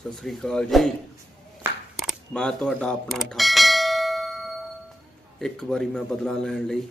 ਸਤਿ ਸ੍ਰੀ ਅਕਾਲ ਜੀ। ਮੈਂ ਤੁਹਾਡਾ ਆਪਣਾ ਠਾਕਾ। ਇੱਕ ਵਾਰੀ ਮੈਂ ਬਦਲਾ ਲੈਣ ਲਈ।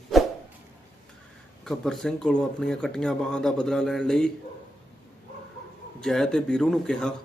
ਖੱਬਰ ਸਿੰਘ ਕੋਲੋਂ ਆਪਣੀਆਂ ਕੱਟੀਆਂ ਬਾਹਾਂ ਦਾ ਬਦਲਾ ਲੈਣ ਲਈ ਜੈ ਤੇ ਵੀਰੂ ਨੂੰ ਕਿਹਾ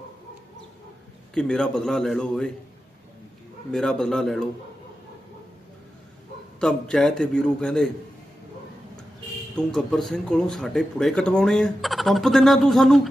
ਕਿ ਮੇਰਾ ਬਦਲਾ ਲੈ ਲਓ ਓਏ। ਮੇਰਾ ਬਦਲਾ ਲੈ ਲਓ। ਤਾਂ ਜੈ ਤੇ ਵੀਰੂ ਕਹਿੰਦੇ, ਤੂੰ ਗੱਬਰ ਸਿੰਘ ਕੋਲੋਂ ਸਾਡੇ ਪੁੜੇ ਕਟਵਾਉਣੇ ਆ? ਪੰਪ ਦੇਣਾ ਤੂੰ ਸਾਨੂੰ?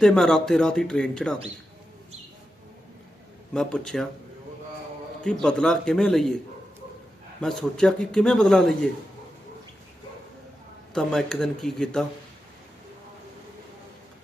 ਤੇ ਮੈਂ ਰਾਤੇ ਰਾਤੀ ਟ੍ਰੇਨ ਚੜਾਤੀ ਮੈਂ ਪੁੱਛਿਆ ਕਿ ਬਦਲਾ ਕਿਵੇਂ ਲਈਏ? ਮੈਂ ਸੋਚਿਆ ਕਿ ਕਿਵੇਂ ਬਦਲਾ ਲਈਏ? ਤਾਂ ਮੈਂ ਇੱਕ ਦਿਨ ਕੀ ਕੀਤਾ?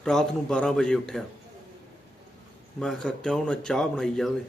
ਰਾਤ ਨੂੰ 12 ਵਜੇ ਉੱਠਿਆ। ਮੈਂ ਕਿਹਾ, ਕਿਉਂ ਨਾ ਚਾਹ ਬਣਾਈ ਜਾਵੇ?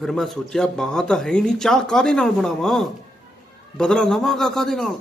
ਫਿਰ ਮੈਂ ਸੋਚਿਆ, ਬਾਹਾਂ ਤਾਂ ਹੈ ਹੀ ਨਹੀਂ, ਚਾਹ ਕਾਦੇ ਨਾਲ ਬਣਾਵਾਂ? ਬਦਲਾ ਲਵਾਂਗਾ ਕਾਦੇ ਨਾਲ?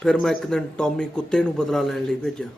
ਫਿਰ ਮੈਂ ਇੱਕ ਦਿਨ ਟੌਮੀ ਕੁੱਤੇ ਨੂੰ ਬਦਲਾ ਲੈਣ ਲਈ ਭੇਜਿਆ।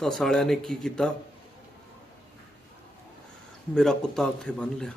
ਤਾਂ ਸਾਲਿਆਂ ਨੇ ਕੀ ਕੀਤਾ? ਮੇਰਾ ਕੁੱਤਾ ਉੱਥੇ ਬੰਨ ਲਿਆ।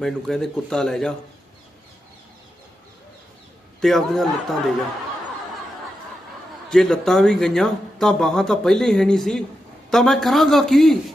ਮੈਨੂੰ ਕਹਿੰਦੇ, ਕੁੱਤਾ ਲੈ ਜਾ ਤੇ ਆਪਣੀਆਂ ਲੱਤਾਂ ਦੇ ਜਾ। ਜੇ ਲੱਤਾਂ ਵੀ ਗਈਆਂ, ਤਾਂ ਬਾਹਾਂ ਤਾਂ ਪਹਿਲੇ ਹੀ ਹੈ ਨਹੀਂ ਸੀ। ਤਾਂ ਮੈਂ ਕਰਾਂਗਾ ਕੀ?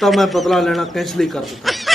ਤਾਂ ਮੈਂ ਬਦਲਾ ਲੈਣਾ ਕੈਂਸਲ ਹੀ ਕਰ ਦਿੱਤਾ।